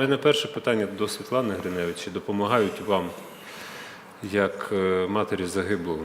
У мене перше питання до Світлани Гриневич. Чи допомагають вам як е, матері загиблого?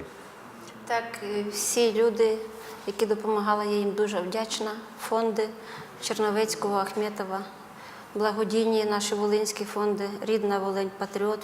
Так, е, всі люди, які допомагали, я їм дуже вдячна. Фонди Черновецького, Ахметова, благодійні наші волинські фонди, Рідна Волинь, Патріот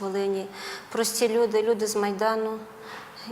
Волині, прості люди, люди з Майдану.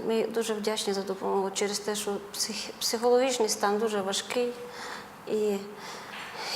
Ми дуже вдячні за допомогу через те, що псих- психологічний стан дуже важкий. І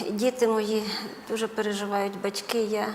діти мої дуже переживають, батьки. Я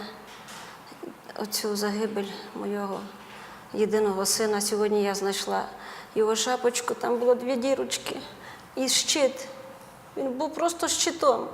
оцю загибель моєго єдиного сина. Сьогодні я знайшла його шапочку, там було дві дірочки і щит. Він був просто щитом.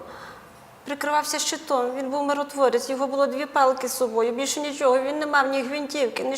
Прикривався щитом, він був миротворець, його було дві палки з собою, більше нічого. Він не мав ні гвинтівки, ні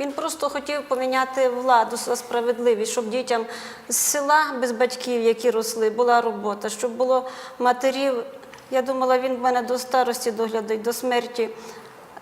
Він просто хотів поміняти владу за справедливість, щоб дітям з села без батьків, які росли, була робота, щоб було матерів. Я думала, він мене до старості доглядить, до смерті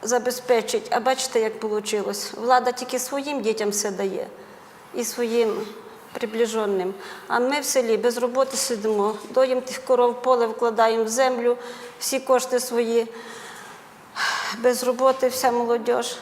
забезпечить. А бачите, як вийшло. Влада тільки своїм дітям все дає і своїм приближеним. А ми в селі без роботи сидимо, доїм тих коров поле, вкладаємо в землю, всі кошти свої. Без роботи вся молодь.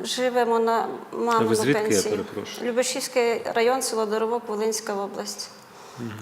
Живемо на маму на пенсії. Любешівський район, село Доровок, Волинська область.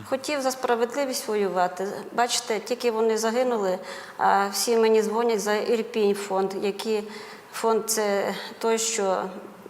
Хотів за справедливість воювати. Бачите, тільки вони загинули, а всі мені дзвонять за Ірпінь фонд, який фонд це той, що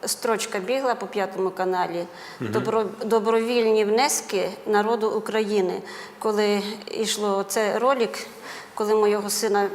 строчка бігла по п'ятому каналі. Добро, добровільні внески народу України. Коли йшло це ролик, коли моєго сина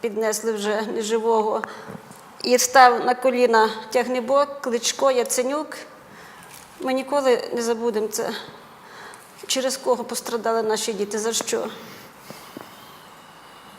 піднесли вже неживого, і став на коліна тягнебок, кличко, Яценюк. Ми ніколи не забудемо це. Через кого пострадали наші діти, за що?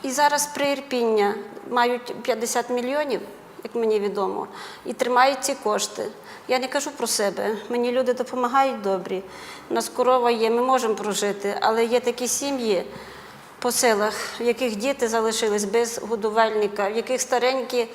І зараз приірпіння мають 50 мільйонів, як мені відомо, і тримають ці кошти. Я не кажу про себе. Мені люди допомагають добрі. У нас корова є, ми можемо прожити, але є такі сім'ї по селах, в яких діти залишились без годувальника, в яких старенькі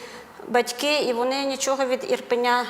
батьки, і вони нічого від ірпеня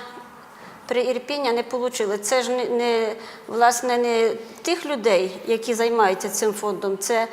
при Ірпіння не отримали. Це ж не, не власне не тих людей, які займаються цим фондом, це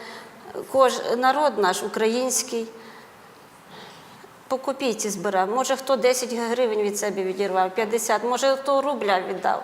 кож, народ наш український. По копійці збирав. Може, хто 10 гривень від себе відірвав, 50, може, хто рубля віддав.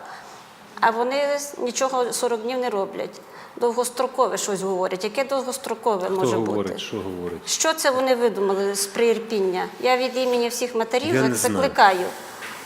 А вони нічого 40 днів не роблять. Довгострокове щось говорять. Яке довгострокове Хто може говорить, бути? що говорить? Що це вони видумали з приірпіння? Я від імені всіх матерів закликаю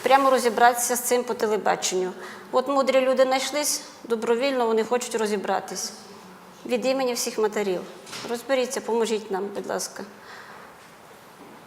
прямо розібратися з цим по телебаченню. От мудрі люди знайшлись, добровільно вони хочуть розібратись. Від імені всіх матерів. Розберіться, поможіть нам, будь ласка.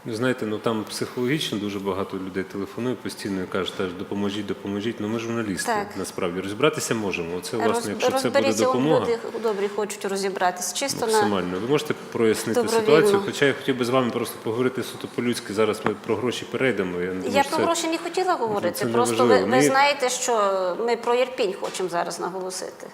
Ви знаєте, ну там психологічно дуже багато людей телефонує постійно і кажуть, теж допоможіть, допоможіть. Ну ми журналісти, Так. насправді розібратися можемо. Оце, власне, якщо це буде допомога. люди добрі хочуть розібратись. Чисто на Максимально. Ви можете прояснити ситуацію, хоча я хотів би з вами просто поговорити суто по-людськи. Зараз ми про гроші перейдемо. Я, я про це- гроші не хотіла говорити. це Просто ви, ви знаєте, що ми про Єрпінь хочемо зараз наголосити.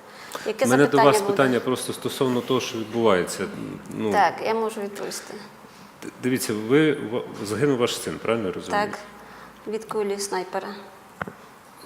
Яке У мене до вас буде? питання просто стосовно того, що відбувається. Ну, Так, я можу відповісти. Дивіться, ви загинув ваш син, правильно я розумію? Так, від кулі снайпера.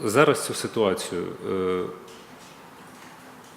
Зараз цю ситуацію е,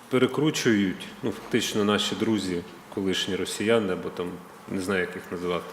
перекручують ну, фактично наші друзі, колишні росіяни, або там не знаю, як їх називати,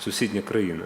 сусідня країна.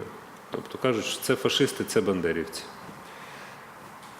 Тобто кажуть, що це фашисти, це бандерівці.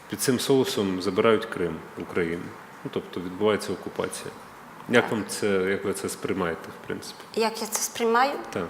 Під цим соусом забирають Крим Україну. Ну, тобто відбувається окупація. Як вам це, як ви це сприймаєте, в принципі? Як я це сприймаю? Так.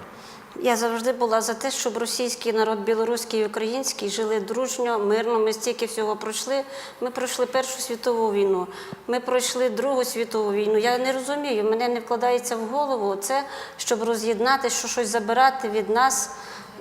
Я завжди була за те, щоб російський народ, білоруський і український жили дружньо, мирно. Ми стільки всього пройшли. Ми пройшли Першу світову війну, ми пройшли Другу світову війну. Я не розумію, мене не вкладається в голову це, щоб роз'єднати, що щось забирати від нас.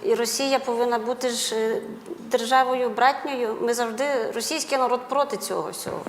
І Росія повинна бути ж е, державою братньою. Ми завжди російський народ проти цього всього.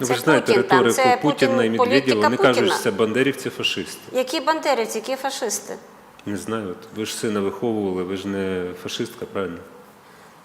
Ну, Це ви ж знаєте Путін там, риторику це Путіна і Медведєва, вони кажуть, що це бандерівці фашисти. Які бандерівці, які фашисти? Не знаю, от ви ж сина виховували, ви ж не фашистка, правильно?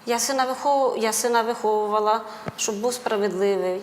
Я сина виховувала, я сина виховувала, щоб був справедливий,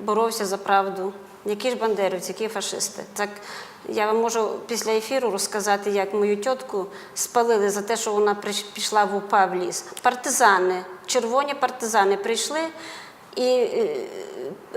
боровся за правду. Які ж бандерівці, які фашисти? Так я вам можу після ефіру розказати, як мою тітку спалили за те, що вона пішла в УПА в ліс. Партизани, червоні партизани прийшли і е,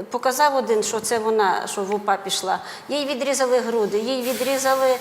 показав один, що це вона, що в УПА пішла. Їй відрізали груди, їй відрізали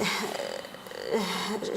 е,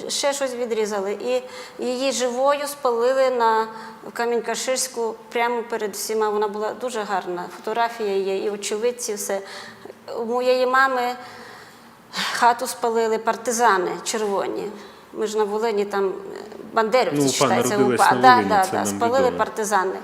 ще щось відрізали. І її живою спалили на Камінь-Каширську прямо перед всіма. Вона була дуже гарна. Фотографія є, і очевидці, все. У моєї мами хату спалили партизани червоні. Ми ж на Волині там е, бандерівці Ну, на Да, да, да, спалили партизани.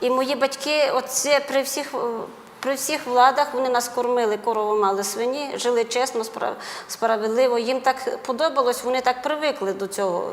І мої батьки, оце при всіх, при всіх владах вони нас кормили, корову мали свині, жили чесно, справедливо. Їм так подобалось, вони так привикли до цього.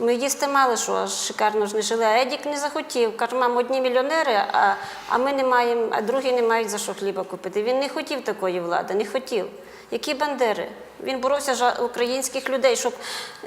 Ми їсти мали, що аж шикарно ж не жили. А Едік не захотів. Каже, мам, одні мільйонери, а, а ми не маємо, а другі не мають за що хліба купити. Він не хотів такої влади, не хотів. Які бандери? Він боровся за українських людей, щоб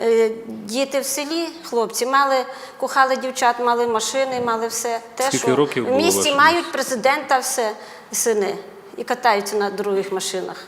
е, діти в селі, хлопці, мали, кохали дівчат, мали машини, мали все. Те, Скільки що років в місті вашим? мають президента все, сини, і катаються на других машинах.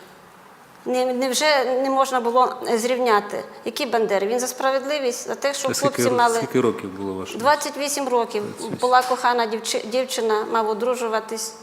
Не, невже не можна було зрівняти? Які бандери? Він за справедливість, за те, А скільки, хлопці ро- мали скільки років було ваше? 28 років. Була кохана дівчи- дівчина, мав одружуватись.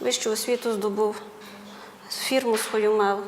Вищу освіту здобув, фірму свою мав.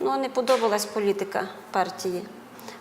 Ну, не подобалась політика партії.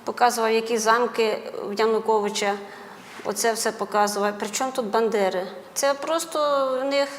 Показував, які замки в Януковича. Оце все показував. Причому тут бандери? Це просто в них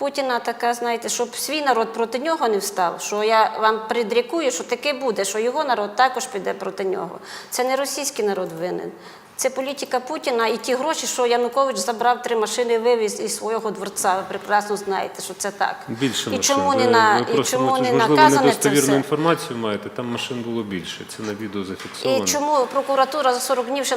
Путіна така, знаєте, щоб свій народ проти нього не встав, що я вам предрікую, що таке буде, що його народ також піде проти нього. Це не російський народ винен. Це політика Путіна і ті гроші, що Янукович забрав три машини, вивіз із свого дворця. Ви прекрасно знаєте, що це так. Більше і машин. чому не на і чому не наказане це все? інформацію маєте, там машин було більше. Це на відео зафіксовано. І чому прокуратура за 40 днів ще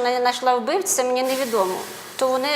не знайшла вбивця, мені невідомо. То вони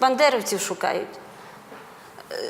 бандерівців шукають.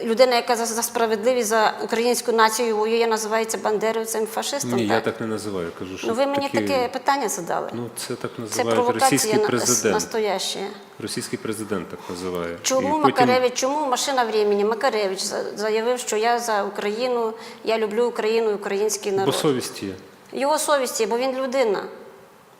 Людина, яка за, за справедливість за українську націю воює, називається бандерівцем, фашистом. Ні, так? я так не називаю. Кажу, що ну ви мені такі- таке питання задали. Ну, це так це називають провокація російський на- президент. настояща. Російський президент так називає. Чому І потім- Макаревич, чому машина времени? Макаревич заявив, що я за Україну, я люблю Україну і український Бо народ. совість є. Його совісті, бо він людина.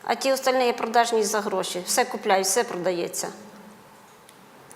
А ті остальні є продажні за гроші. Все купляють, все продається.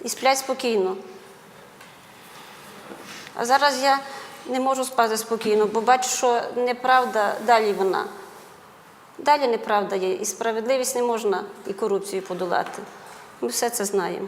І сплять спокійно. А зараз я не можу спати спокійно, бо бачу, що неправда далі вона. Далі неправда є. І справедливість не можна і корупцію подолати. Ми все це знаємо.